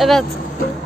Evet,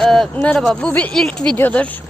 e, merhaba. Bu bir ilk videodur.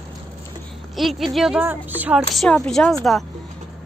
İlk videoda şarkı şey yapacağız da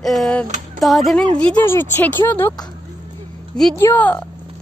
e, daha demin videoyu çekiyorduk. Video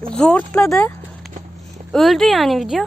zortladı. Öldü yani video.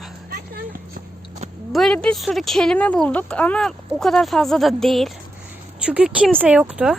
Böyle bir sürü kelime bulduk ama o kadar fazla da değil. Çünkü kimse yoktu.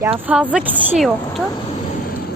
Ya fazla kişi yoktu.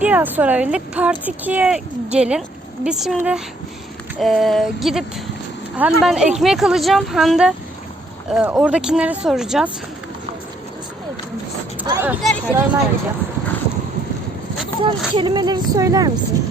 Biraz sonra bildik. Part 2'ye gelin. Biz şimdi e, gidip hem ben ekmek alacağım hem de e, oradakilere soracağız. Normal gidiyor. Sen kelimeleri söyler misin?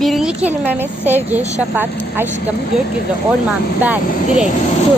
Birinci kelimemiz sevgi, şafak, aşkım, gökyüzü, orman, ben, direk, su,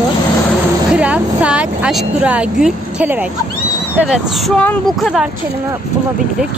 kral, saat, aşk durağı, gül, kelebek. Evet şu an bu kadar kelime bulabildik.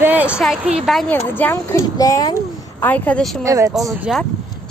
Ve şarkıyı ben yazacağım. Klipleyen arkadaşımız Evet. olacak.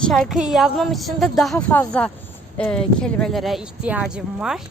Şarkıyı yazmam için de daha fazla e, kelimelere ihtiyacım var.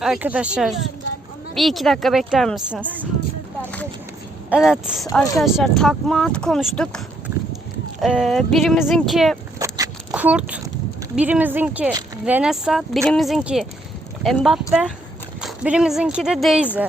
Arkadaşlar bir iki dakika bekler misiniz? Evet arkadaşlar takma at konuştuk. Ee, birimizinki kurt, birimizinki Vanessa, birimizinki Mbappe, birimizinki de Daisy.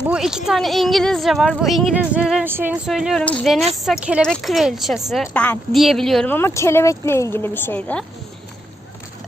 Bu iki tane İngilizce var. Bu İngilizcelerin şeyini söylüyorum. Vanessa kelebek kraliçesi. Ben diyebiliyorum ama kelebekle ilgili bir şeydi.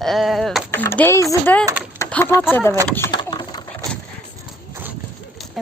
Ee, Daisy de papatya demek.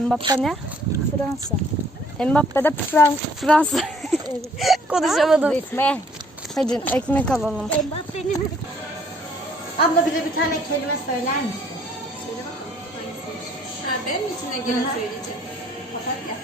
Mbappe ne? Fransa. Mbappe de Frans Fransa. Konuşamadım. İsmi. Hadi ekmek alalım. Abla bize bir tane kelime söyler misin? Benim içine giren söyleyeceğim. Papatya.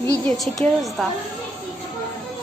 Video çekiyoruz da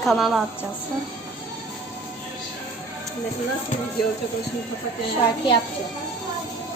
kanala atacağız. Nasıl, nasıl bir video olacak o şimdi papatya? Şarkı yapacağız.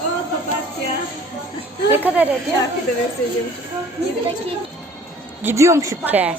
Oo papatya. Ne kadar ediyor? Şarkı da söyleyeceğim. Gidiyorum şu ke.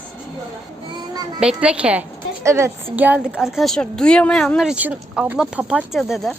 Bekle ke. Evet geldik arkadaşlar. Duyamayanlar için abla papatya dedi.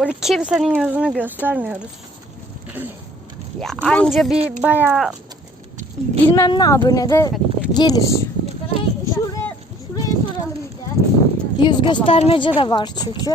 Böyle kimsenin yüzünü göstermiyoruz. Ya anca bir bayağı bilmem ne abone de gelir. Şey, şuraya, şuraya soralım bir de. Yüz göstermece de var çünkü.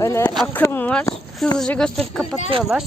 Öyle akım var. Hızlıca gösterip kapatıyorlar.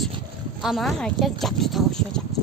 Ama herkes capçı tavşıyor capçı.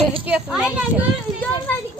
Gözüküyorsun Aynen görmedik. Görmedik.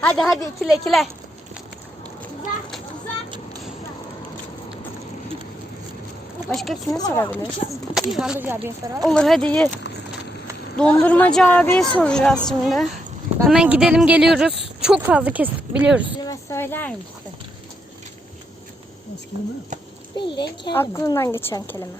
Hadi hadi ikile ikile. Başka kime sorabiliriz? Abiye soralım. Olur hadi ye. Dondurmacı abiye soracağız şimdi. Hemen gidelim geliyoruz. Çok fazla kestik biliyoruz. Kelime söyler misin? Bildiğin kelime. Aklından geçen kelime.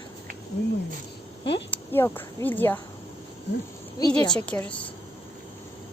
Hı? Yok video. Video Video. çekiyoruz.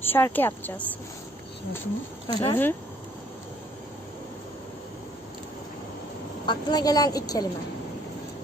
Şarkı yapacağız. Hı hı. Aklına gelen ilk kelime.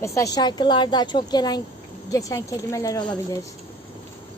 Mesela şarkılarda çok gelen geçen kelimeler olabilir.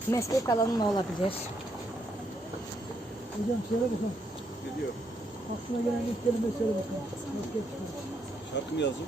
Meslek alanın olabilir. Hocam söyle bakalım. Aklına gelen ilk kelime söyle bakalım. Şarkı mı yazdın?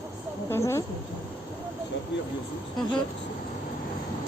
Şarkı yapıyorsunuz.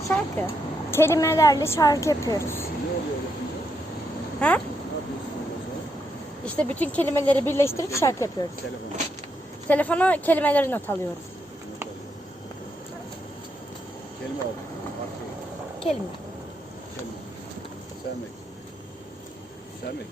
Şarkı. Kelimelerle şarkı yapıyoruz. Ha? İşte bütün kelimeleri birleştirip şarkı yapıyoruz. Telefon. Telefona kelimeleri not alıyorum. Kelime al. Harfi. Kelime. Kelime. Sevmek. Sevmek.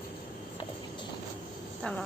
Tamam.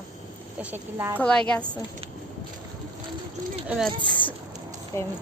Teşekkürler. Kolay gelsin. Evet. Sevmek.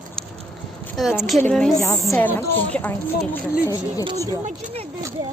Evet Ben kelimemiz sevmek. Çünkü aynısı geçiyor. Sevgi geçiyor. Dondurmacı ne dedi?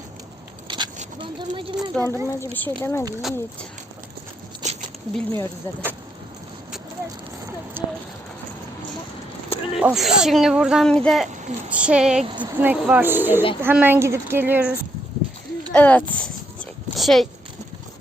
Dondurmacı ne dedi? Dondurmacı bir şey demedi Yiğit. Bilmiyoruz dedi. Of şimdi buradan bir de şeye gitmek var. Hemen gidip geliyoruz. Evet. Şey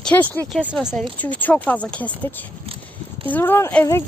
keşke kesmeseydik çünkü çok fazla kestik. Biz buradan eve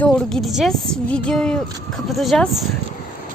doğru gideceğiz. Videoyu kapatacağız.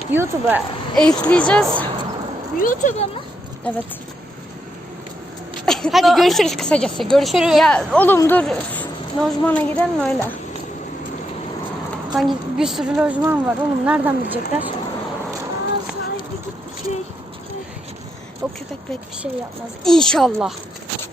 YouTube'a ekleyeceğiz. YouTube'a mı? Evet. Hadi görüşürüz kısacası. Görüşürüz. Ya oğlum dur. Lojmana gidelim öyle. Hangi bir sürü lojman var oğlum nereden bilecekler? Aa, sahibi gitti şey. O köpek pek bir şey yapmaz. İnşallah.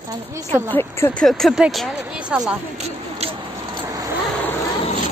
Yani inşallah. Köpek, kö, kö- köpek. Yani inşallah.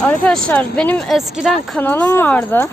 Arkadaşlar benim eskiden kanalım vardı.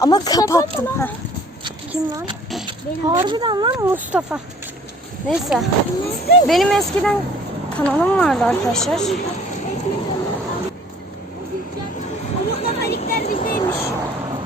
Ama kapattım. Heh. Kim lan? Harbiden lan Mustafa. Neyse. Benim eskiden kanalım vardı arkadaşlar. Bizdeymiş.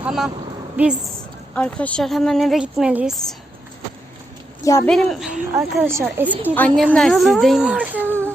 Tamam. Biz arkadaşlar hemen eve gitmeliyiz. Ya benim arkadaşlar eski bir Annemler kanalım sizdeymiş. vardı.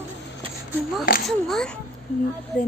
Ne yaptın lan?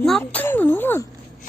Ne yaptın bunu oğlum?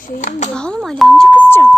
Şeyim Ya oğlum Ali amca kızacak.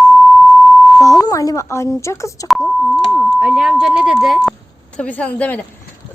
Ya oğlum Ali amca kızacak lan. Ali amca ne dedi? Tabii sana demedi.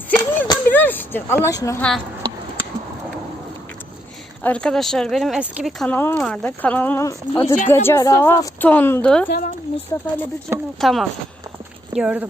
Senin yüzünden bizler işte. Allah aşkına. Ha. Arkadaşlar benim eski bir kanalım vardı. Kanalımın adı Gacara Afton'du. Tamam Mustafa ile bir canım. Tamam. Gördüm.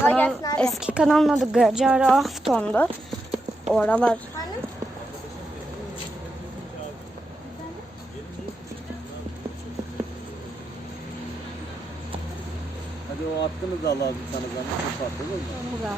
Kanal, eski kanalın adı Gacara Afton'du. Oralar Hadi o hakkını da al abi sana zahmet. Çok farklı olur mu?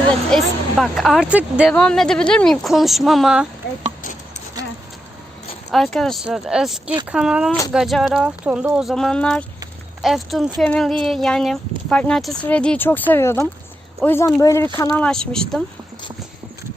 Evet es- bak artık devam edebilir miyim konuşmama? Arkadaşlar eski kanalım Gacara Afton'du. O zamanlar Afton Family'yi yani Five Nights at Freddy'yi çok seviyordum. O yüzden böyle bir kanal açmıştım.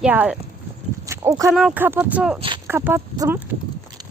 Ya o kanal kapatı kapattım.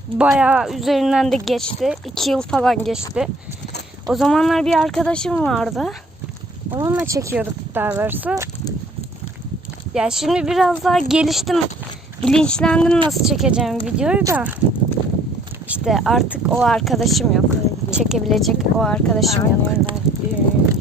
Bayağı üzerinden de geçti. 2 yıl falan geçti. O zamanlar bir arkadaşım vardı. Onunla çekiyorduk daha doğrusu. Ya şimdi biraz daha geliştim. Bilinçlendim nasıl çekeceğim videoyu da. İşte artık o arkadaşım yok. Çekebilecek o arkadaşım yok.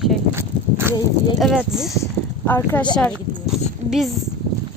Şey. Evet. Arkadaşlar biz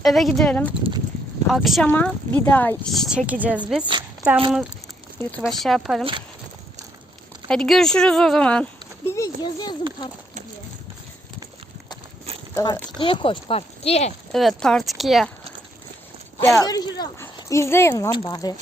eve gidelim. Akşama bir daha çekeceğiz biz. Ben bunu YouTube'a şey yaparım. Hadi görüşürüz o zaman. Bir de yazı yazın park diye. Partiye koş partiye. Evet part 2'ye. Ya görüşürüz. İzleyin lan bari.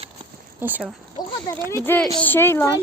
inşallah. O kadar evet. Bir de şey lan.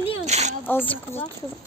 Azıcık uzatıyorum.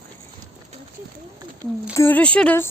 Görüşürüz.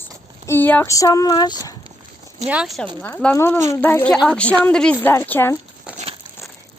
İyi akşamlar. Ne akşam lan? Oğlum belki akşamdır izlerken.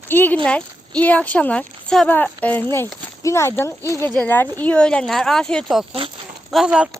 İyi günler, iyi akşamlar. Sabah e, ne? Günaydın, iyi geceler, iyi öğlenler, afiyet olsun. Kahvaltı,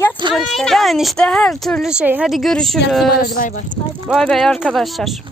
yatsı var işte. Yani işte her türlü şey. Hadi görüşürüz. Hadi bay bay. Bay bay arkadaşlar.